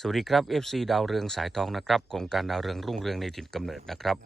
สวัสดีครับ FC ดาวเรืองสายทองนะครับโครงการดาวเรืองรุ่งเรืองในถิ่นกำเนิดนะครับ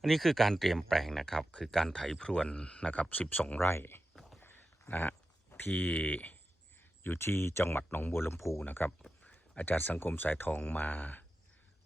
อันนี้คือการเตรียมแปลงนะครับ คือการไถพรวนนะครับ 12 ไร่นะฮะที่อยู่ที่จังหวัดหนองบัวลำพูนะครับ อาจารย์สังคมสายทองมา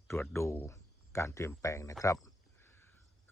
ตรวจดูการเตรียมแปลงนะครับ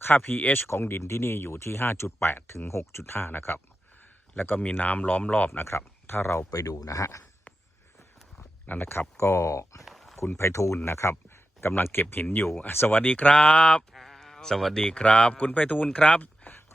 ค่า pH ของดินที่นี่อยู่ที่ 5.8 ถึง 6.5 นะครับ แล้วก็มีน้ำล้อมรอบนะครับ ถ้าเราไปดูนะฮะ นั่นนะครับก็คุณไพฑูรย์นะครับกำลังเก็บหินอยู่อะสวัสดีครับ สวัสดีครับ คุณไพฑูรย์ครับ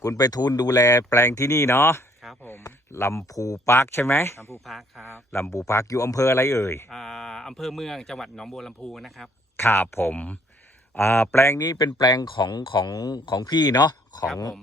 คุณไพฑูรย์ดูแลแปลงที่นี่เนาะครับผมลำพูปาร์คใช่ไหมลำพูพาร์คครับลำพูปาร์คอยู่อำเภออะไรเอ่ยอ่าอำเภอเมืองจังหวัดหนองบัวลำพูนะครับครับผมอ่าแปลงนี้เป็นแปลงของของของพี่เนาะขคอรังผม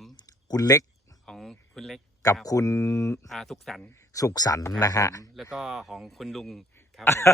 คุณเล็กของคุณเล็กกับรับคุณอ่าสุขสันต์สุขสันต์นะฮะครับผมแล้วก็ของคุณลุง ครับผม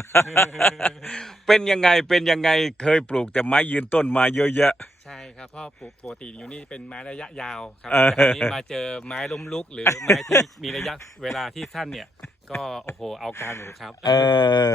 เป็นยังไงเป็นยังไงเคยปลูกแต่ไม้ยืนต้นมาเยอะแยะ ใช่ครับเพราะปลูกปกติอยู่นี่เป็นไม้ระยะยาวครับเออแต่อันนี้มาเจอไม้ล้มลุก หรือไม้ที่มีระยะเวลาที่สั้นเนี่ย ก็โอ้โหเอาการอยู่ครับ เอ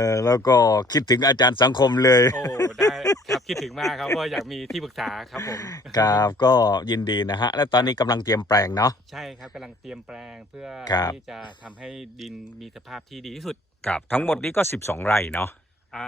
อแล้วก็คิดถึงอาจารย์สังคมเลย โอ้ได้ ครับคิดถึงมากครับว่าอยากมีที่ปรึกษาครับผมครับก็ยินดีนะฮะ และตอนนี้กำลังเตรียมแปลงเนาะ ใช่ครับกำลังเตรียมแปลงเพื่อครับ ที่จะทำให้ดินมีสภาพที่ดีที่สุดครับทั้งหมดนี้ก็ 12 ไร่เนาะอ่า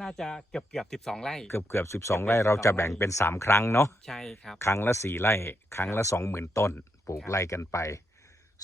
น่าจะเกือบเกือบสิบสองไร่ เกือบเกือบ12 ไร่เราจะแบ่งเป็น 3 ครั้งเนาะใช่ครับ ครั้งละ 4 ไร่ ครั้งละ 20,000 ต้น ปลูกครับไล่กันไป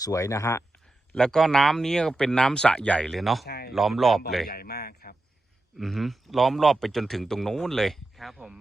สวยนะฮะ แล้วก็น้ำนี้ก็เป็นน้ำสระใหญ่เลยเนาะใช่ล้อมรอบเลยใหญ่มากครับ อือฮึล้อมรอบไปจนถึงตรงโน้นเลย ครับผม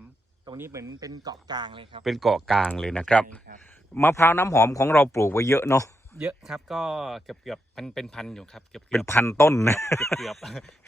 ตรงนี้เหมือนเป็นเกาะกลางเลยครับเป็นเกาะกลางเลยนะครับใช่ครับ มะพร้าวน้ำหอมของเราปลูกไว้เยอะเนาะเยอะครับก็เกือบเกือบพันเป็นพันอยู่ครับเกือบเป็นพันต้นนะเกือบเกือบ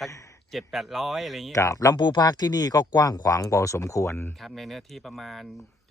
สักเจ็ดแปดร้อยอะไรอย่างเงี้ยกับลำพูภาคที่นี่ก็กว้างขวางพอสมควร ครับในเนื้อที่ประมาณ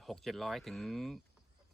หกเจ็ดร้อยถึง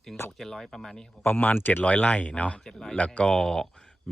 ถึงหกเจ็ดร้อยประมาณนี้ครับผม ประมาณ 700ไร่เนาะประมาณ700แล้วก็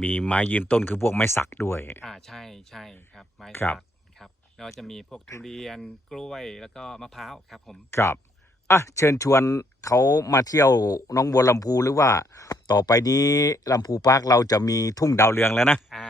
มีไม้ยืนต้นคือพวกไม้สักด้วย อ่าใช่ใช่ครับไม้ครับ สักครับแล้ว ก็จะมีพวกทุเรียนกล้วยแล้วก็มะพร้าวครับผมครับอะเชิญชวนเขามาเที่ยวน้องบัวลำพูหรือว่าต่อไปนี้ลำพูปาร์คเราจะมีทุ่งดาวเรืองแล้วนะ อ่า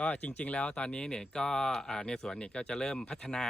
ก็จริง ๆ แล้วตอนนี้เนี่ยก็อ่าในสวนเนี่ยก็จะเริ่มพัฒนา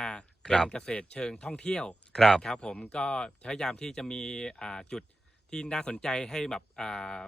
ครัเป็บนเกษตรเชิงท่องเที่ยวครับ ครับผมก็พยายามที่จะมีอ่าจุดที่น่าสนใจให้แบบอ่า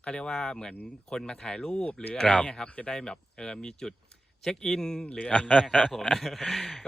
เขาเรียกว่าเหมือนคนมาถ่ายรูปหรืออะไรเงี้ยครับ จะได้แบบเออมีจุดเช็คอินหรืออะไรเงี้ยครับผม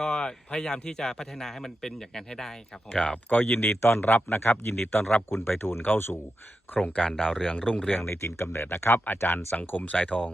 ก็พยายามที่จะพัฒนาให้มันเป็นอย่างนั้นให้ได้ครับผมครับก็ยินดีต้อนรับนะครับ ยินดีต้อนรับคุณไปทูลเข้าสู่ โครงการดาวเรืองรุ่งเรืองในถิ่นกำเนิดนะครับ อาจารย์สังคมสายทอง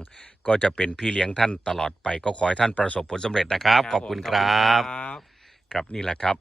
ก็จะเป็นพี่เลี้ยงท่านตลอดไปก็ขอให้ท่านประสบผลสำเร็จนะครับ ขอบคุณครับบครับนี่แหละครับ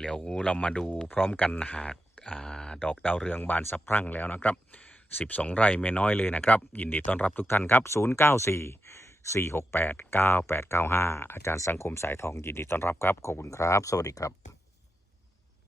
เดี๋ยวเรามาดูพร้อมกันหากอาดอกดาวเรืองบานสะพรั่งแล้วนะครับ 12 ไร่ไม่น้อยเลยนะครับ ยินดีต้อนรับทุกท่านครับ 094 468 9895 อาจารย์สังคมสายทองยินดีต้อนรับครับ ขอบคุณครับ สวัสดีครับ